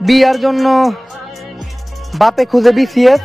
বিয়ার জন্য বাপে খুঁজে বিসিএস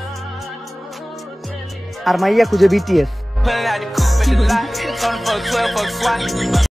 আর মাইয়া খুঁজে বিটিএস